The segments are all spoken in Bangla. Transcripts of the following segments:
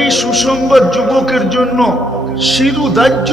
এই সুসংবাদ যুবকের জন্য শিরু দাহ্য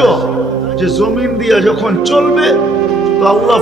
যে জমিন দিয়া যখন চলবে, তো আল্লাহ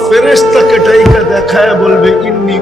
দেখায় বলবে, ইন্নি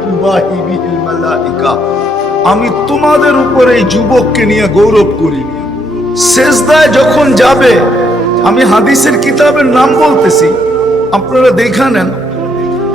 আমি তোমাদের উপর এই যুবককে নিয়ে গৌরব করি শেষদায় যখন যাবে, আমি হাদিসের কিতাবের নাম বলতেছি, আপনারা দেখা নেন।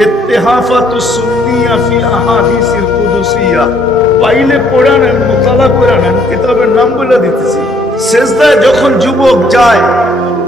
ইত্তেহাফাতু সুন্নিয়া ফি আহাদিসিল কুদুসিয়া। পাইলে পড়া নেন মোতালা করে নেন কিতাবের নাম বলে দিতেছি। শেষদায় যখন যুবক যায়,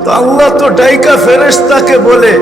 তো আল্লাহ তো ডাইকা ফেরেশতাকে বলে,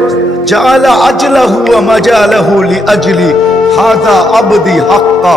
জাআলা আজলাহু মাজালাহু লি আজলি হাদা আবদি হাক্কা।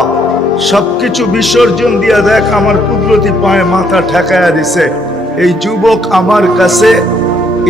সবকিছু বিসর্জন দিয়া দেখ, আমার কুদরতি পায়ে মাথা ঠেকায়া দিছে। এই যুবক আমার কাছে,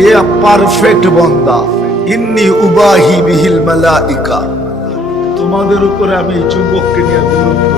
এ পারফেক্ট বন্দা, ইন্নি উবাহি বিহিল মালাইকা। তোমাদের উপরে আমি যুবককে নিয়ে যুবক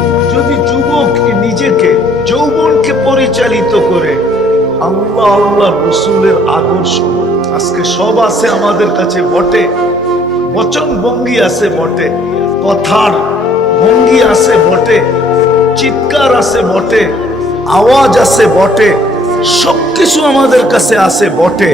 নিজেকে, যৌবনকে পরিচালিত করে আল্লাহ আল্লাহ রসুলের আদর্শ। আজকে সব আছে আমাদের কাছে বটে, বচন ভঙ্গি আছে বটে, কথার ভঙ্গি আছে বটে, চিৎকার আছে বটে, আওয়াজ আছে বটে, সবকিছু আমাদের কাছে আছে বটে,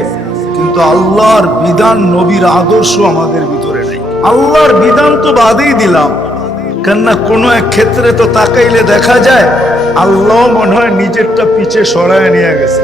কিন্তু আল্লাহর বিধান নবীর আদর্শ আমাদের ভিতরে নেই। আল্লাহর বিধান তো বাদেই দিলাম। কেননা কোনো এক ক্ষেত্রে তো তাকাইলে দেখা যায়, আল্লাহ মনে হয় নিজেরটা পিছে সরায় নিয়ে গেছে।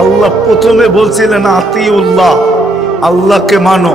আল্লাহ প্রথমে বলছিলেন, আতিউল্লাহ, আল্লাহকে মানো।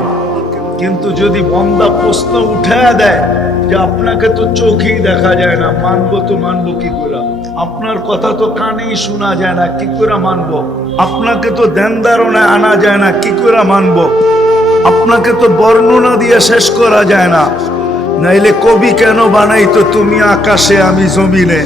কিন্তু যদি বন্দা প্রশ্ন উঠায় দেয় যে আপনাকে তো চোখেই দেখা যায় না, মানবো তো মানবো কি করে? আপনার কথা তো কানেই শোনা যায় না, কি করে মানবো? আপনাকে তো ধ্যান ধারণায় আনা যায় না, কি করে মানবো? আপনাকে তো বর্ণনা দিয়ে শেষ করা যায় না। নাইলে কবি কেন বানাইতো তুমি আকাশে, আমি জমিনে?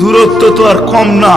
দূরত্ব তো আর কম না।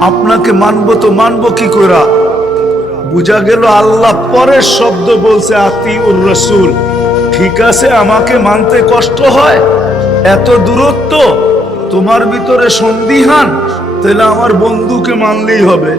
আপনাকে মানবো তো মানবো কি করে বুঝা গেল আল্লাহ পরের শব্দ বলছে, আতিউর রসুল। ঠিক আছে, আমাকে মানতে কষ্ট হয়? এত দূরত্ব? তোমার ভিতরে সন্দিহান? তাহলে আমার বন্ধুকে মানলেই হবে।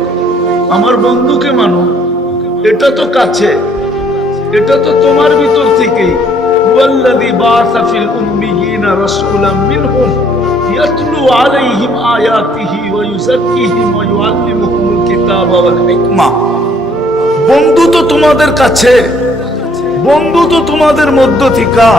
আমার বন্ধুকে মানো। এটা তো কাছে। এটা তো তোমার ভিতর থেকেই। রাসূলাম মিনহুম ইয়াতলু আলাইহিম আয়াতিহি ওয়া ইউযাক্কিহিম ওয়া ইউআল্লিমুহুমুল কিতাবা ওয়াল হিকমা। বন্ধু তো তোমাদের কাছে, বন্ধু তো তোমাদের মধ্য থিকা।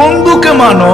বন্ধুকে মানো,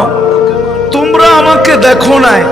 তোমরা আমাকে দেখো নাই,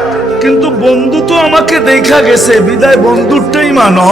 কিন্তু বন্ধু তো আমাকে দেখা গেছে, বিদায় বন্ধুরটাই মানো।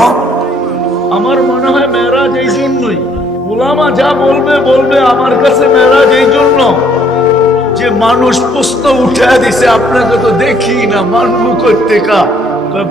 আমার মনে হয় মেরাজ এই জন্যই। ওলামা যা বলবে বলবে আমার কাছে মেরাজ এই জন্য যে মানুষ প্রশ্ন উঠে দিছে, আপনাকে তো দেখি না, মানবু করতে কা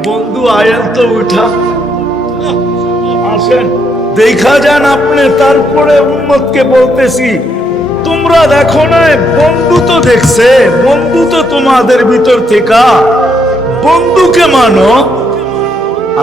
বন্ধু, আয়েন তো উঠা। আসেন, দেখা যান আপনি, তারপরে উম্মতকে বলতেছি, তোমরা দেখো না, বন্ধু তো দেখছে, বন্ধু তো তোমাদের ভিতর থেকে। বন্ধুকে মানো,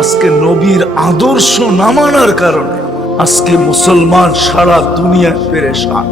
আজকে নবীর আদর্শ না মানার কারণে আজকে মুসলমান সারা দুনিয়ায় পেরেশান।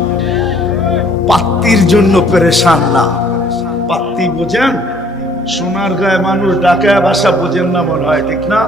পাত্তির জন্য পেরেশান না। পাত্তি বোঝেন? সোনার গায়ে মানুষ ডাকায় ভাষা বোঝেন না মনে হয়, ঠিক না?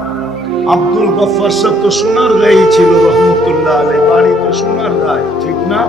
আব্দুল গফার সাহেব তো সোনার গায়ে ছিল, রহমতুল্লাহ আলী বাড়ি তো সোনার গায়ে, ঠিক না?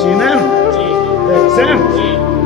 চিনেন? দেখছেন?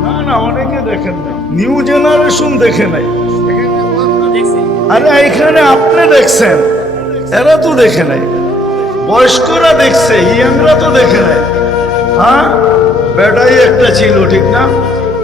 না না, অনেকে দেখেন না নিউ জেনারেশন দেখে নাই। আরে, এখানে আপনি দেখছেন, এরা তো দেখে নাই। বয়স্করা দেখছে, ইয়াংরা তো দেখে নাই। হ্যাঁ? বেটাই একটা ছিল, ঠিক না?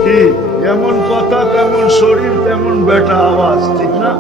কি? যেমন কথা, তেমন শরীর, তেমন বেটা আওয়াজ, ঠিক না?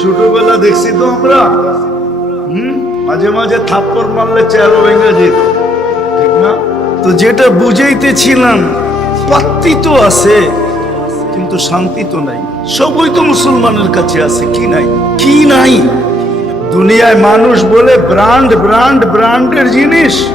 ছোটবেলা দেখছি তো আমরা। হুম? মাঝে মাঝে থাপ্পড় মারলে চেয়ারও ভেঙে যেত, ঠিক না? তো যেটা বুঝাইতেছিলাম, পাত্তি তো আছে, কিন্তু শান্তি তো নাই। সবই তো মুসলমানের কাছে আছে, কি নাই? কি নাই? দুনিয়ায় মানুষ বলে ব্র্যান্ড ব্র্যান্ড, ব্র্যান্ডের জিনিস।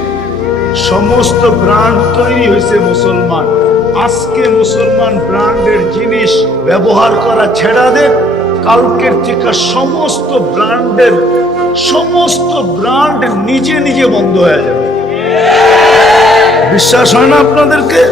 সমস্ত ব্র্যান্ড তৈরি হয়েছে মুসলমান। আজকে মুসলমান ব্র্যান্ডের জিনিস ব্যবহার করা ছেড়া দেন কালকের থেকে সমস্ত ব্র্যান্ডের, সমস্ত ব্র্যান্ড নিজে নিজে বন্ধ হয়ে যাবে। বিশ্বাস হয় না আপনাদেরকে?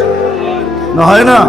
না হয় না?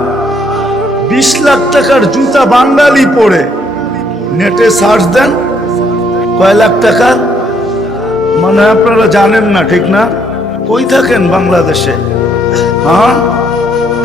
বিশ লাখ টাকার জুতা বাঙালি পরে। নেটে সার্চ দেন। কয় লাখ টাকা? মানে আপনারা জানেন না ঠিক না? কই থাকেন বাংলাদেশে? হ্যাঁ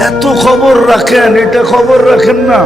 এত খবর রাখেন এটা খবর রাখেন না।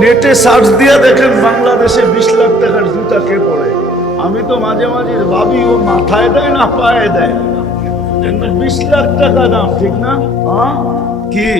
নেটে সার্চ দিয়ে দেখেন বাংলাদেশে বিশ লাখ টাকার জুতা কে পড়ে আমি তো মাঝে মাঝে ভাবি ও মাথায় দেয় না পায়ে দেয়। বিশ লাখ টাকা দাম ঠিক না? হ্যাঁ কি?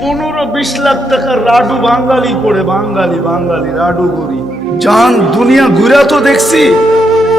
পনেরো বিশ লাখ টাকার রাডু বাঙালি পড়ে, বাঙালি বাঙালি রাডু গড়ি জান, দুনিয়া ঘুরা তো দেখছি,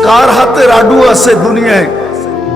কার হাতে রাডু আছে দুনিয়ায়?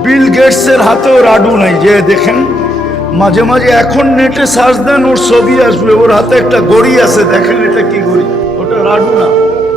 বিল গেটসের হাতেও রাডু নাই, যে দেখেন। মাঝে মাঝে এখন নেটে সার্চ দেন, ওর ছবি আসবে, ওর হাতে একটা গড়ি আছে, দেখেন এটা কি গড়ি? ওটা রাডু না।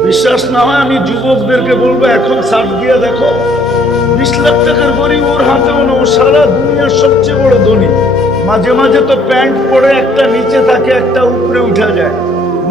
বিশ্বাস না হয় আমি যুবকদেরকে বলব, এখন সার্চ দিয়ে দেখো। বিশ লাখ টাকার গড়ি ওর হাতেও না, ও সারা দুনিয়ার সবচেয়ে বড় ধনী। মাঝে মাঝে তো প্যান্ট পরে একটা নিচে থাকে, একটা উপরে উঠা যায়।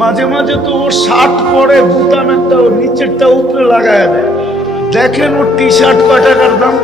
মাঝে মাঝে তো ওর শার্ট পরে বুতাম একটা ওর নিচেরটা উপরে লাগায় দেয়। দেখেন ওর টি শার্ট কয় টাকার দাম?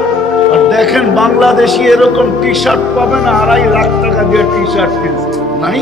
আর দেখেন বাংলাদেশি এরকম টি শার্ট পাবে না, আড়াই লাখ টাকা দিয়ে টি শার্ট কিনছে নাই,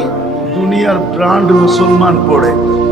দুনিয়ার ব্র্যান্ড মুসলমান পড়ে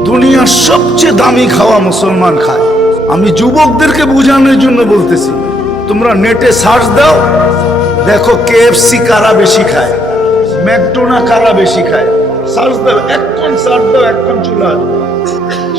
দুনিয়ার সবচেয়ে দামি খাওয়া মুসলমান খায়। আমি যুবকদেরকে বোঝানোর জন্য বলতেছি, তোমরা নেটে সার্চ দাও, দেখো কেএফসি কারা বেশি খায়। ম্যাকডোনা কারা বেশি খায়? সার্চ দাও এখন সার্চ দাও এখন চলে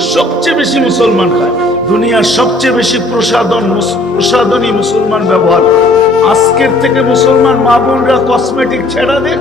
সবচেয়ে বেশি মুসলমান খায়। দুনিয়ার সবচেয়ে বেশি প্রসাদন মুস- প্রসাদনী মুসলমান ব্যবহার করে। আজকের থেকে মুসলমান মা বোনরা কসমেটিক ছেড়া দেন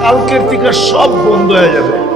কালকের থেকে সব বন্ধ হয়ে যাবে।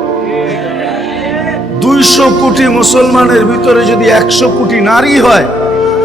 দুইশো কোটি মুসলমানের ভিতরে যদি একশো কোটি নারী হয়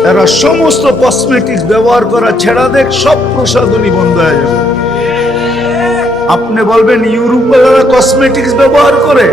তারা সমস্ত কসমেটিক ব্যবহার করা ছেড়া দেখ সব প্রসাদনী বন্ধ হয়ে যাবে। আপনি বলবেন, ইউরোপেরা কসমেটিক্স ব্যবহার করে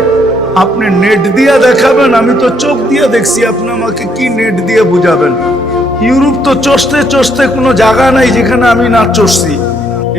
আপনি নেট দিয়ে দেখাবেন, আমি তো চোখ দিয়ে দেখছি, আপনি আমাকে কি নেট দিয়ে বুঝাবেন? ইউরোপ তো চষতে চষতে কোনো জায়গা নাই যেখানে আমি না চষছি।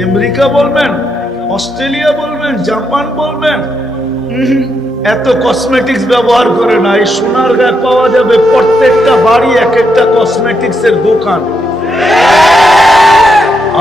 আমেরিকা বলবেন, অস্ট্রেলিয়া বলবেন, জাপান বলবেন এত কসমেটিক্স ব্যবহার করে না এই সোনার গায়ে পাওয়া যাবে প্রত্যেকটা বাড়ি, এক একটা কসমেটিক্স এর দোকান।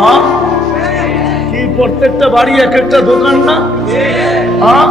আহ প্রত্যেকটা বাড়ি, এক একটা দোকান না? হ্যাঁ?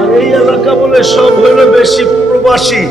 আর এই এলাকা বলে সব হলো বেশি প্রবাসী।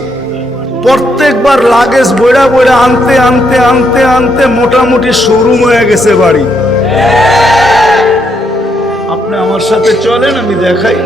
প্রত্যেকবার লাগেজ বইড়া বইড়া আনতে আনতে আনতে আনতে মোটামুটি শোরুম হয়ে গেছে বাড়ি। আপনি আমার সাথে চলেন, আমি দেখাই।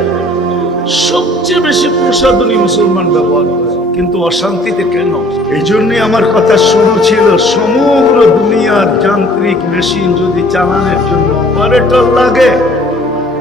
সবচেয়ে বেশি প্রসাদনী মুসলমান ব্যবহার করে। কিন্তু অশান্তিতে কেন? এই জন্যই আমার কথা শুরু ছিল, সমগ্র দুনিয়ার যান্ত্রিক মেশিন যদি চালানোর জন্য অপারেটর লাগে,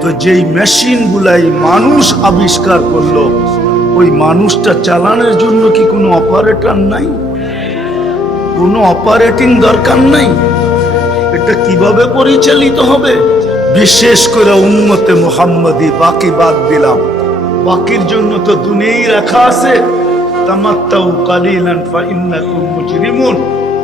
তো যেই মেশিন গুলাই মানুষ আবিষ্কার করল, ওই মানুষটা চালানোর জন্য কি কোনো অপারেটর নাই? কোনো অপারেটিং দরকার নাই? এটা কীভাবে পরিচালিত হবে? বিশেষ করে উম্মতে মোহাম্মদি বাকি বাদ দিলাম। বাকির জন্য তো দুনিয়াই রাখা আছে।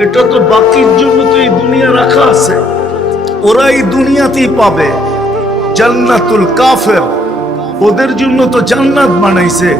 এটা তো বাকির জন্য তো এই দুনিয়া রাখা আছে। ওরা এই দুনিয়াতেই পাবে। জান্নাতুল কাফের। ওদের জন্য তো জান্নাত বানাইছে।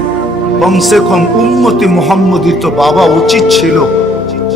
কমসে কম উম্মতি মোহাম্মদি তো বাবা উচিত ছিল।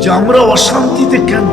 যে আমরা অশান্তিতে কেন?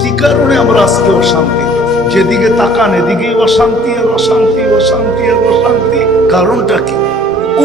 কি কারণে আমরা আজকে অশান্তি? যেদিকে তাকান এদিকেই অশান্তি আর অশান্তি অশান্তি আর অশান্তি। কারণটা কি?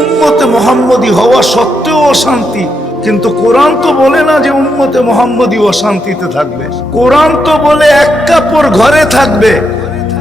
উম্মতে মোহাম্মদী হওয়া সত্ত্বেও অশান্তি। কিন্তু কোরআন তো বলে না যে উম্মতে মোহাম্মদী অশান্তিতে থাকবে। কোরআন তো বলে এক কাপড় ঘরে থাকবে,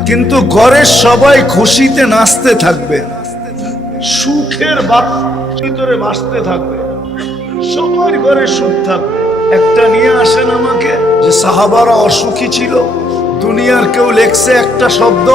কিন্তু ঘরের সবাই খুশিতে নাচতে থাকবে, সুখের ভিতরে বাঁচতে থাকবে, সবার ঘরে সুখ থাকবে। একটা নিয়ে আসেন আমাকে, যে সাহাবারা অসুখী ছিল, দুনিয়ার কেউ লেখছে একটা শব্দ,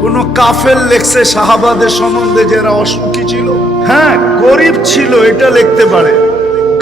কোন কাফের লেখছে সাহাবাদের সম্বন্ধে যারা অসুখী। ছিল। হ্যাঁ গরিব ছিল, এটা লিখতে পারে।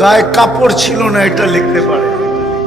গায়ে কাপড় ছিল না, এটা লিখতে পারে।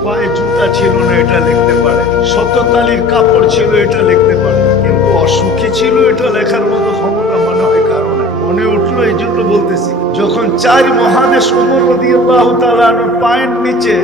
পায়ে জুতা ছিল না, এটা লিখতে পারে। শততালির কাপড় ছিল, এটা লিখতে পারে। কিন্তু অসুখী ছিল, এটা লেখার মতো ক্ষমতা মনে হয় কারণ মনে উঠল, এই জন্য বলতেছি, যখন চার মহাদেশ উমর রাদিয়াল্লাহু তাআলা পায়ের নিচে,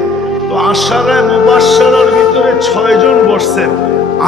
তো আশারায় মুবাশশারার ভিতরে ছয়জন বসছেন।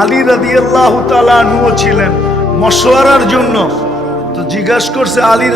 আলী রাদিয়াল্লাহু তাআলা নুও ছিলেন। মশওয়ারার জন্য তো জিজ্ঞাসা করছে আলী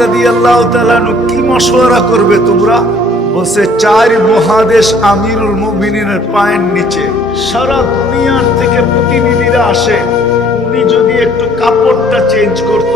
তাআলা আনহু, কি মশওয়ারা করবে তোমরা? বলছে, চার মহাদেশ আমিরুল মুমিনের পায়ের নিচে। সারা দুনিয়ার থেকে প্রতিনিধিরা আসে। উনি যদি একটু কাপড়টা চেঞ্জ করত,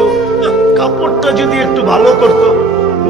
কাপড়টা যদি একটু ভালো করত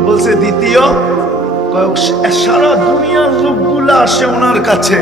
বলছে, দ্বিতীয় সারা দুনিয়ার লোকগুলো আসে ওনার কাছে।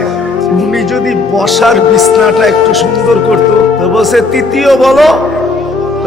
উনি যদি বসার বিছনাটা একটু সুন্দর করত, তো বলছে, তৃতীয় বলো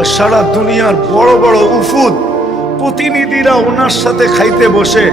সারা দুনিয়ার বড় বড় উফুদ প্রতিনিধিরা ওনার সাথে খাইতে বসে।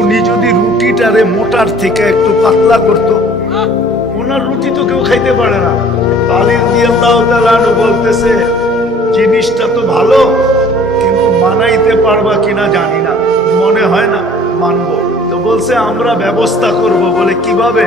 উনি যদি রুটিটারে মোটার থেকে একটু পাতলা করতো, ওনার রুটি তো কেউ খাইতে পারে না। আলির দিয়াল্লাহু বলতেছে, জিনিসটা তো ভালো, কিন্তু মানাইতে পারবা কিনা জানি না। মনে হয় না মানবো। তো বলছে, আমরা ব্যবস্থা করব। বলে, কীভাবে?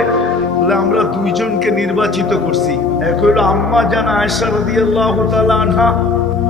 বলে আমরা দুইজনকে নির্বাচিত করছি। এক হলো আম্মা জানা আয়সা রাদিয়াল্লাহু আনহা,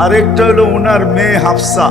আরেকটা হলো ওনার মেয়ে হাফসা।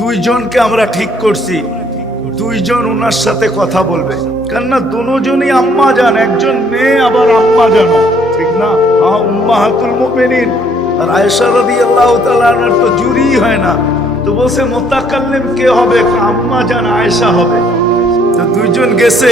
দুইজনকে আমরা ঠিক করছি। দুইজন ওনার সাথে কথা বলবে। কেননা দুজনই আম্মা যান একজন মেয়ে, আবার আম্মা জানো। ঠিক না? উম্মাহাতুল মুমিনিন। আর আয়েশা রাদিয়াল্লাহু তাআলা আনহার তো জুরি হয় না। তো বলছে, মোতাকাল্লিম কে হবে? আম্মা জান, আয়েশা হবে। তো দুইজন গেছে।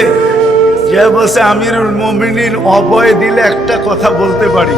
যে বলছে, আমিরুল মুমিনিন অভয় দিলে একটা কথা বলতে পারি।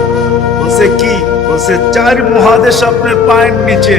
বলছে, কি? বলছে, চার মহাদেশ আপনার পায়ের নিচে।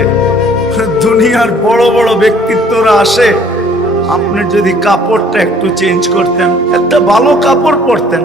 দুনিয়ার বড় বড় ব্যক্তিত্বরা আসে। আপনি যদি কাপড়টা একটু চেঞ্জ করতেন, একটা ভালো কাপড় পরতেন।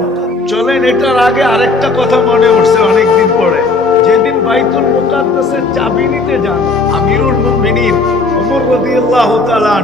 চলেন, এটার আগে আরেকটা কথা মনে উঠছে অনেকদিন পরে। যেদিন বাইতুল মুকাদ্দাসের চাবি নিতে যান, আমিরুল মুমিনিন, ওমর রাদিয়াল্লাহু তাআলা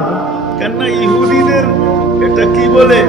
কেননা ইহুদিদের এটা কি বলে?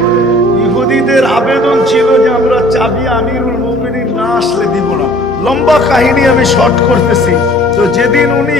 ইহুদিদের আবেদন ছিল যে আমরা চাবি আমিরুল মুমিনিন না আসলে দিব না। লম্বা কাহিনী আমি শর্ট করতেছি। তো যেদিন উনি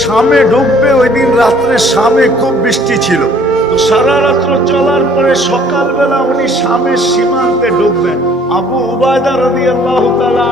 শামে ঢুকবে ওই দিন রাত্রে শামে খুব বৃষ্টি ছিল। তো সারা রাত্র চলার পরে সকালবেলা উনি শামের সীমান্তে ঢুকবেন আবু উবায়দা রদি আল্লাহ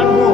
আনহু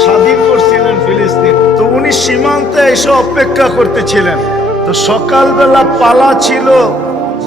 স্বাধীন করছিলেন ফিলিস্তিন। তো উনি সীমান্তে এসে অপেক্ষা করতেছিলেন। তো সকালবেলা পালা ছিল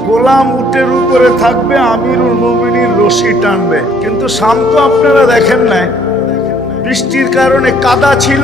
গোলাম উটের উপরে থাকবে, আমিরুল মুমিনীর রশি টানবে। কিন্তু শাম তো আপনারা দেখেন নাই, বৃষ্টির কারণে কাদা ছিল,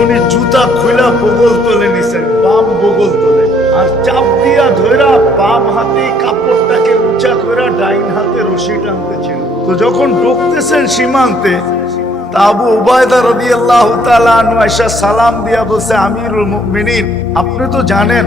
উনি জুতা খুলা বগল তোলে নিছেন, বাম বগল তোলে। আর চাপ দিয়া ধইরা বাম হাতে কাপড়টাকে উঁচা করে ডাইন হাতে রশি টানতেছিল তো যখন ঢুকতেছেন সীমান্তে, আবু উবায়দা তাআলা আনহু আয়েশা সালাম দিয়া বলছে, আমিরুল মুমিনিন, আপনি তো জানেন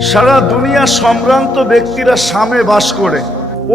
সারা দুনিয়ার সম্ভ্রান্ত ব্যক্তিরা সামে বাস করে।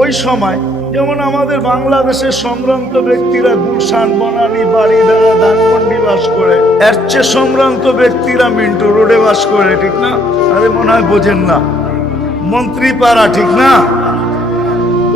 ওই সময় যেমন আমাদের বাংলাদেশের সম্ভ্রান্ত ব্যক্তিরা গুলশান, বনানী বাড়িধারা ধানমন্ডি বাস করে, এর চেয়ে সম্ভ্রান্ত ব্যক্তিরা মিন্টু রোডে বাস করে, ঠিক না? আরে মনে হয় বোঝেন না। মন্ত্রী পাড়া, ঠিক না?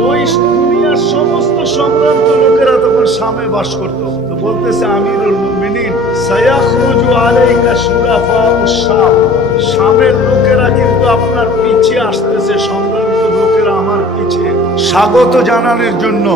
ওই দুনিয়ার সমস্ত সম্ভ্রান্ত লোকেরা তখন সামে বাস করত। তো বলতেছে, আমিরুল মুমিনিন, সায়াখরুজু আলাইকা শুরাফা শাম শামের লোকেরা আপনার পিছে আসতেছে সম্ভ্রান্ত লোকেরা আমার পিছে। স্বাগত জানানোর জন্য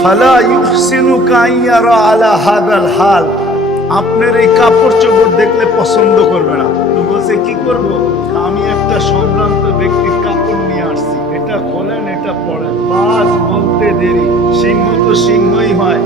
ফালা ইউহসিনু কাইয়ারা আলা হাদাল হাল। আপনার এই কাপড় চোপড় দেখলে পছন্দ করবে না। তো বলছে কি করব? আমি একটা সম্ভ্রান্ত ব্যক্তির কাপড় নিয়ে আসছি। এটা খোলেন এটা পড়েন। বাস বলতে দেরি। সিংহ তো সিংহই হয়।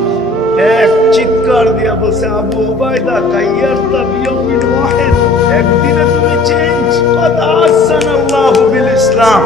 এক চিৎকার দিয়া বলছে আবু উবাইদা কাইয়ারতা বিয়মিন ওয়াহিদ একদিনে তুমি চেঞ্জ ইসলাম।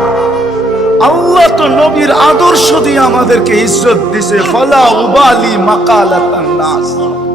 আল্লাহ তো নবীর আদর্শ দিয়ে আমাদেরকে ইজ্জত দিছে। ফলা উবালি মাকালাতান নাস।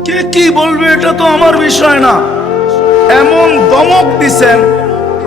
কে কি বলবে এটা তো আমার বিষয় না। এমন দমক দিছেন।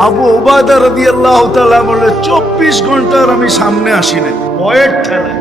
আবু ওবায়দা রাদিয়াল্লাহু তাআলা বলে 24 ঘণ্টার আমি সামনে আসি না বয়ের ঠেলায়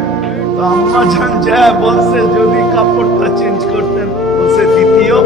তো আম্মা যা বলছে, যদি কাপড়টা চেঞ্জ করতেন, বলছে, দ্বিতীয়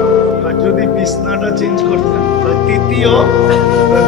যদি বিছনাটা চেঞ্জ করতেন তৃতীয়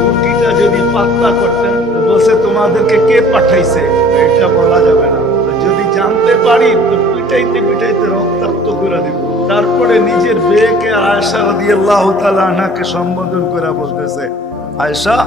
রুটিটা যদি পাতলা করতেন বলছে, তোমাদেরকে কে পাঠাইছে? এটা বলা যাবে না। যদি জানতে পারি, তো পিটাইতে পিটাইতে রক্তাক্ত করে দেব। তারপরে নিজের বেয়েকে আয়সা রাদিয়াল্লাহু তাআলা আনহাকে সম্বোধন করে বলতেছে আয়সা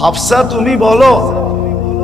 হাফসা, তুমি বলো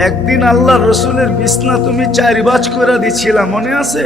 একদিন আল্লাহ রসুলের বিছনা তুমি চার বাজ করে দিছিলা, মনে আছে?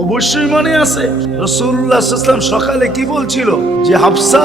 অবশ্যই মনে আছে। রসুল্লাহ সাল্লাম সকালে কি বলছিল? যে, হাফসা,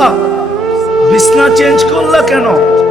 বিছনা চেঞ্জ করলা কেন?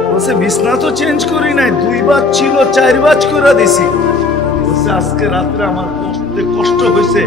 বলছে, বিছনা তো চেঞ্জ করি নাই, দুই বাজ ছিল, চার বাজ করে দিছি। বলছে, আজকে রাত্রে আমার কষ্টে কষ্ট হয়েছে,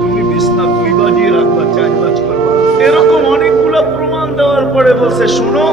তুমি বিছনা দুই বাজিয়ে রাখবা, চার বাজ করবা। এরকম অনেকগুলো প্রমাণ দেওয়ার পরে বলছে, শুনো,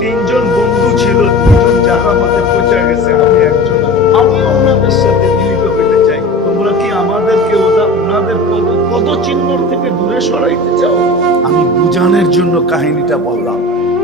তিনজন বন্ধু ছিল, দুজন যারা আমাদের পৌঁছে গেছে, আমি একজন। আমি ওনাদের সাথে মিলিত হইতে চাই। তোমরা কি আমাদেরকে ওদা, ওনাদের পদ, পদচিহ্নর থেকে দূরে সরাইতে চাও? আমি বুঝানোর জন্য কাহিনীটা বললাম।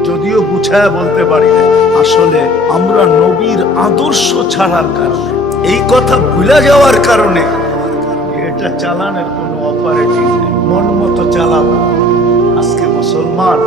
যদিও বুঝায় বলতে পারি না। আসলে আমরা নবীর আদর্শ ছাড়ার কারণে, এই কথা ভুলে যাওয়ার কারণে এটা চালানোর কোনো অপারেটিভ নেই। মন মতো চালাবো। আজকে মুসলমান,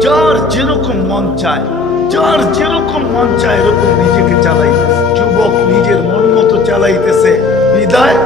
যার যেরকম মন চায় যার যেরকম মন চায় এরকম নিজেকে চালাইতেছে যুবক নিজের মন মতো চালাইতেছে। বিদায়,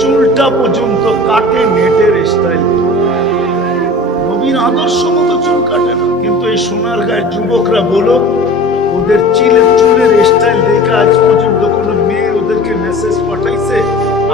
চুলটা পর্যন্ত কাটে নেটের স্টাইল নবীন আদর্শ মতো চুল কাটে না। কিন্তু এই সোনার গায়ের যুবকরা বলো, ওদের চিলের চুলের স্টাইল দেখে আজ পর্যন্ত কোনো মেয়ে ওদেরকে মেসেজ পাঠাইছে?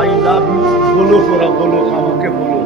আই লাভ ইউ বলো করা বলো, আমাকে বলো।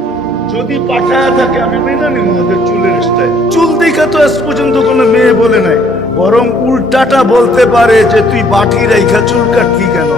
যদি পাঠায় থাকে, আমি মেনে নিব ওদের চুলের স্টাইল চুল দেখা তো আজ পর্যন্ত কোনো মেয়ে বলে নাই। বরং উল্টাটা বলতে পারে যে তুই বাটি রেখা চুল কাটলি কেন?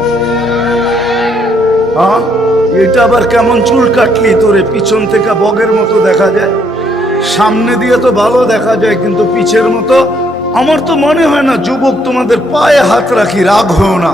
এটা আবার কেমন চুল কাটলি? তোরে পিছন থেকে বগের মতো দেখা যায়। সামনে দিয়ে তো ভালো দেখা যায়, কিন্তু পিছের মতো আমার তো মনে হয় না যুবক তোমাদের পায়ে হাত রাখি, রাগ হও না।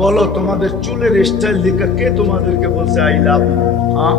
বলো তোমাদের চুলের স্টাইল দেখা কে তোমাদেরকে বলছে আই লাভ হ্যাঁ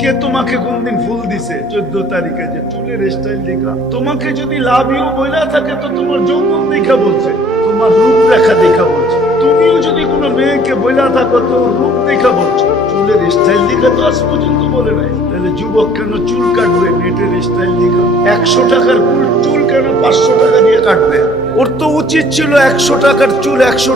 কে তোমাকে কোনদিন ফুল দিছে? চোদ্দ তারিখে যে চুলের স্টাইল দেখা। তোমাকে যদি লাভ ইউ বইলা থাকে, তো তোমার যৌবন দেখা বলছে, তোমার রূপরেখা দেখা বলছে। তুমিও যদি কোনো মেয়েকে বইলা থাকো, তো রূপ দেখা বলছো। চুলের স্টাইল দেখা তো আজ পর্যন্ত বলে নাই। তাহলে যুবক কেন চুল কাটবে নেটের স্টাইল দেখা? একশো টাকার চুল কেন পাঁচশো টাকা দিয়ে কাটবে? ওর তো উচিত ছিল একশো টাকার চুল একশো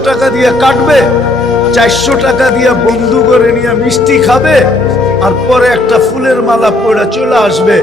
টাকা দিয়ে কাটবে, চারশো টাকা দিয়ে বন্ধু করে নিয়ে মিষ্টি খাবে। আর পরে একটা ফুলের মালা পরে চলে আসবে।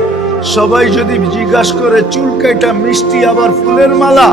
সবাই যদি জিজ্ঞাসা করে, চুল কাটা মিষ্টি আবার ফুলের মালা?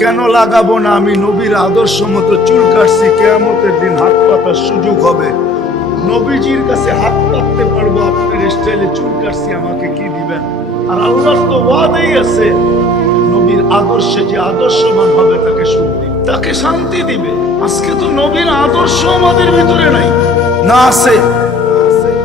কেন লাগাবো না? আমি নবীর আদর্শ মতো চুল কাটছি, কেয়ামতের দিন হাত পাতার সুযোগ হবে। নবীজির কাছে হাত পাততে পারব, আপনার স্টাইলে চুল কাটছি, আমাকে কি দিবেন? আর আল্লাহর তো ওয়াদাই আছে। নবীর আদর্শে যে আদর্শবান হবে, তাকে দিবে। তাকে শান্তি দিবে। আজকে তো নবীর আদর্শ আমাদের ভিতরে নাই। না আছে।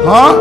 হ্যাঁ?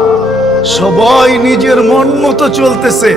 সবাই নিজের মন মতো চলতেছে।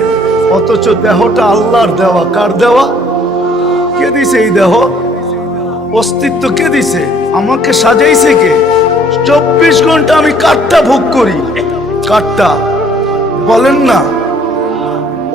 অথচ দেহটা আল্লাহর দেওয়া। কার দেওয়া? কে দিছে এই দেহ? অস্তিত্ব কে দিছে? আমাকে সাজাইছে কে? চব্বিশ ঘণ্টা আমি কাঠটা ভোগ করি। কাঠটা। বলেন না।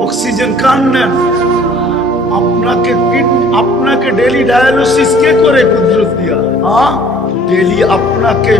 অক্সিজেন কার নেন? আপনাকে আপনাকে ডেলি ডায়ালিসিস কে করে কুদরত দিয়া? হ্যাঁ? ডেলি আপনাকে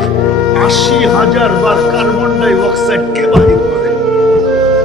আশি হাজার বার কার্বন বাহির করে।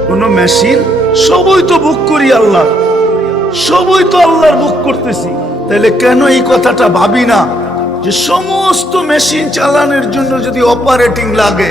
কোন মেশিন সবই তো করি আল্লাহ। সবই তো আল্লাহর করতেছি। তাহলে কেন এই কথাটা ভাবি না? যে সমস্ত মেশিন চালানোর জন্য যদি অপারেটিং লাগে,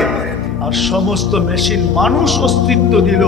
আর সমস্ত মেশিন মানুষ অস্তিত্ব দিল,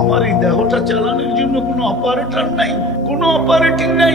আমার এই দেহটা চালানোর জন্য কোনো অপারেটর নাই, কোনো অপারেটিং নাই,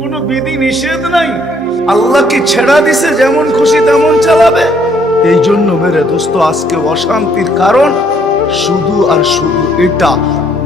কোনো বিধি নিষেধ নাই। আল্লাহ কি ছেড়া দিছে, যেমন খুশি তেমন চালাবে? এই জন্য মেরে দোস্ত, আজকে অশান্তির কারণ শুধু আর শুধু এটা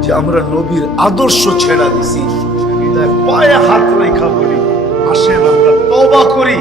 যে আমরা নবীর আদর্শ ছেড়া দিছি। পায়ে হাত রেখা বলি আসেন আমরা তবা করি।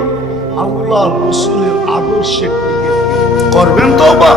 আল্লাহ রসুলের আদর্শের দিকে করবেন তবা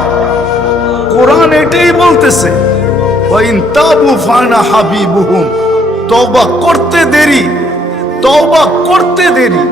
কোরআন এটাই বলতেছে তাবু করতে দেরি, তওবা করতে দেরি,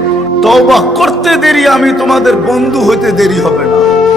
তওবা করতে দেরি, আমি তোমাদের বন্ধু হইতে দেরি হবে না।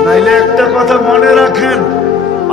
নাইলে একটা কথা মনে রাখেন,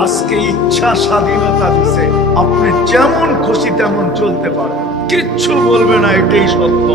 আজকে ইচ্ছা স্বাধীনতা দিছে। আপনি যেমন খুশি তেমন চলতে পারেন। কিচ্ছু বলবে না, এটাই সত্য।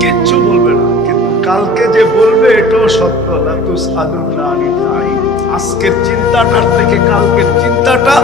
কিচ্ছু বলবে না। কিন্তু কালকে যে বলবে, এটাও সত্য। না তো সাধু না নাই আজকের চিন্তাটার থেকে কালকের চিন্তাটা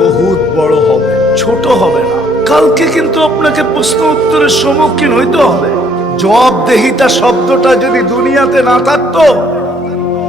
বহুত বড় হবে, ছোট হবে না। কালকে কিন্তু আপনাকে প্রশ্ন উত্তরের সম্মুখীন হইতে হবে। জবাবদেহিতা শব্দটা যদি দুনিয়াতে না থাকতো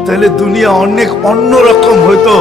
তাহলে দুনিয়া অনেক অন্যরকম হইতো।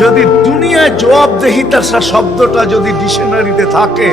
যদি দুনিয়ায় জবাবদেহিতা শব্দটা যদি ডিকশনারিতে থাকে,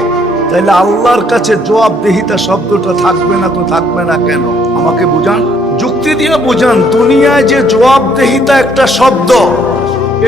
তাহলে আল্লাহর কাছে জবাবদেহিতা শব্দটা থাকবে না তো থাকবে না কেন? আমাকে বুঝান? যুক্তি দিয়ে বুঝান, দুনিয়ায় যে জবাবদেহিতা একটা শব্দ,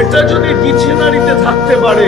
এটা যদি ডিকশনারিতে থাকতে পারে,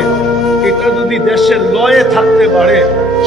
এটা যদি দেশের লয়ে থাকতে পারে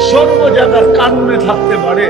সর্ব কানুনে থাকতে পারে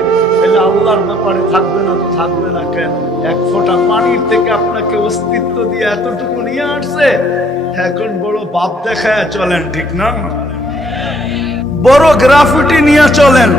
আল্লাহর ব্যাপারে থাকবে না তো থাকবে না কেন? এক ফোঁটা পানির থেকে আপনাকে অস্তিত্ব দিয়ে এতটুকু নিয়ে আসছে, এখন বড় বাপ দেখায় চলেন, ঠিক না? বড় গ্রাফিটি নিয়ে চলেন।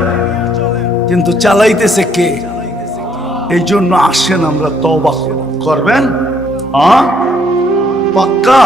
কিন্তু চালাইতেছে কে? এই জন্য আসেন আমরা তবা করবেন? হ্যাঁ পাক্কা?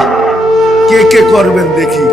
কে কে করবেন দেখি।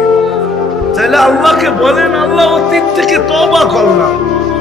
তাহলে আল্লাহকে বলেন, আল্লাহ অতীত থেকে তবা করলাম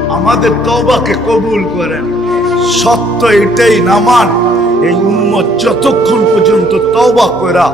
আমাদের তবাকে কবুল করেন। সত্য এটাই নামান এই উম্মত যতক্ষণ পর্যন্ত তবা করা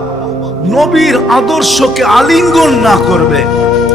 নবীর আদর্শকে আলিঙ্গন না করবে,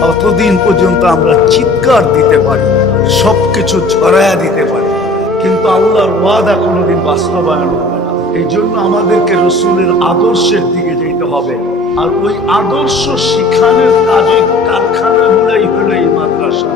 ততদিন পর্যন্ত আমরা চিৎকার দিতে পারি না। সবকিছু ছড়ায়া দিতে পারি। কিন্তু আল্লাহর ওয়াদা কোনোদিন বাস্তবায়ন হবে না। এই জন্য আমাদেরকে রসুলের আদর্শের দিকে যেতে হবে। আর ওই আদর্শ শিখানোর কাজে কারখানাগুলাই হলো এই মাদ্রাসা।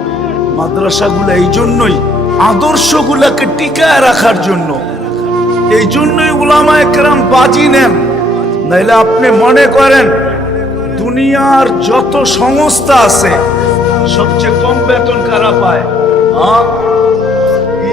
মাদ্রাসাগুলো এই জন্যই আদর্শগুলাকে টিকায় রাখার জন্য। এই জন্যই উলামা একরাম বাজি নেন। নাইলে আপনি মনে করেন, দুনিয়ার যত সংস্থা আছে, সবচেয়ে কম বেতন কারা পায়?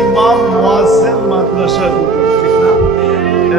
ইমাম মাদ্রাসা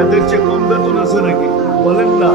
এদের যে কম বেতন আছে নাকি? বলেন না?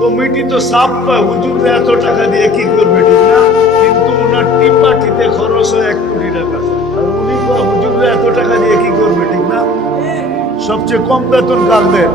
কমিটি তো সাফ পায় হুজুরে এত টাকা দিয়ে কি করবে ঠিক না কিন্তু ওনার টিপাটিতে খরচ হয় এক কোটি টাকা আর উনি কয় হুজুরে এত টাকা দিয়ে কি করবে ঠিক না সবচেয়ে কম বেতন কাঁদলেন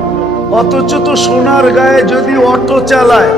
অথচ তো সোনার গায়ে যদি অটো চালায়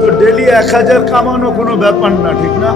তো ডেলি এক হাজার কামানো কোনো ব্যাপার না ঠিক না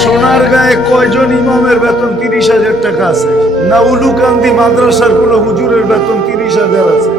সোনার গায়ে কয়জন ইমামের বেতন তিরিশ হাজার টাকা আছে। না উলুকান্দি মাদ্রাসার কোনো হুজুরের বেতন তিরিশ হাজার আছে।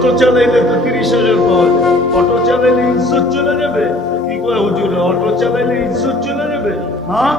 অটো চালাইলে তো তিরিশ হাজার পাওয়া যায়। অটো চালাইলে ইজ্জত চলে যাবে। কি কয় হুজুরে, অটো চালাইলে ইজ্জত চলে যাবে? হ্যাঁ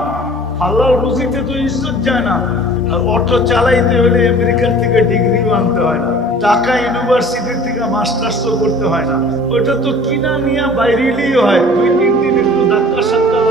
হালাল রুজিতে তো ইজ্জত যায় না। আর অটো চালাইতে হলে আমেরিকার থেকে ডিগ্রিও আনতে হয় না। ঢাকা ইউনিভার্সিটি থেকে মাস্টার্সও করতে হয় না। ওইটা তো কিনা নিয়ে বাইরেলেই হয়। দুই, তিন দিন একটু ধাক্কা সাক্কা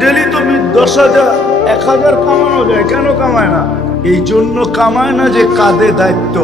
ডেলি তো মি- দশ হাজার, এক হাজার কামানো যায়। কেন কামায় না? এই জন্য কামায় না যে কাঁধে দায়িত্ব।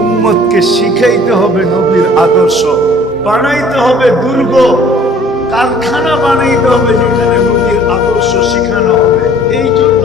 উম্মতকে শিখাইতে হবে নবীর আদর্শ। বানাইতে হবে দুর্গ। কারখানা বানাইতে হবে যেখানে নবীর আদর্শ শিখানো হবে। এই জন্য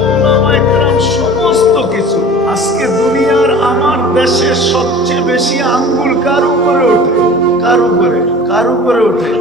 সমস্ত কিছু। আজকে দুনিয়ার আমার দেশের সবচেয়ে বেশি আঙ্গুল কার উপরে ওঠে? কার উপরে? কার উপরে ওঠে?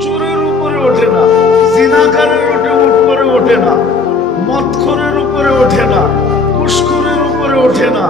চোরের উপরে ওঠে না। জিনাকারের উপরে ওঠে না। মদখোরের উপরে ওঠে না। উপরে ওঠে না।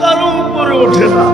কারও উপরে ওঠে না।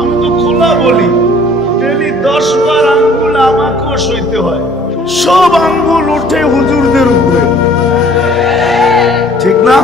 আমি তো খোলা বলি, ডেলি দশ বার আঙ্গুল আমাকেও সইতে হয়। সব আঙ্গুল ওঠে হুজুরদের উপরে। ঠিক না?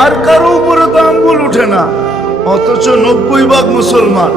আর কারও উপরে তো আঙ্গুল ওঠে না। অথচ নব্বই ভাগ মুসলমান।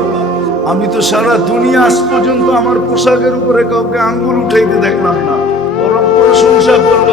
আমি তো সারা দুনিয়া আজ পর্যন্ত আমার পোশাকের উপরে কাউকে আঙ্গুল উঠাইতে দেখলাম না। বরং প্রশংসা করল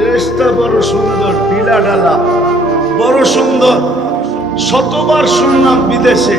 ড্রেসটা বড় সুন্দর ঢিলা ঢালা বড় সুন্দর, শতবার শুনলাম বিদেশে।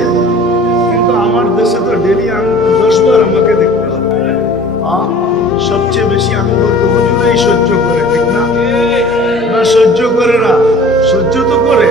কিন্তু আমার দেশে তো ডেলি দশবার আমাকে দেখতে হবে। সবচেয়ে বেশি তো হুজুরাই সহ্য করে ঠিক না। না, সহ্য করে না, সহ্য তো করে।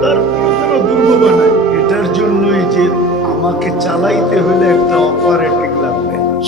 তারপরে কেন দুর্গ বানায়। এটার জন্যই যে আমাকে চালাইতে হলে একটা অপারেটিং লাগবে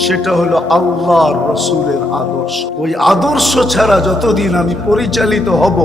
সেটা হলো আল্লাহ রসুলের আদর্শ। ওই আদর্শ ছাড়া যতদিন আমি পরিচালিত হব,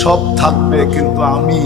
সব থাকবে কিন্তু আমি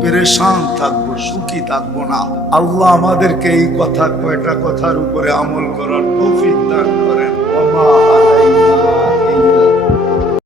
পেরেশান থাকব, সুখী থাকব না। আল্লাহ আমাদেরকে এই কথা কয়টা কথার উপরে আমল করার তৌফিক দান করে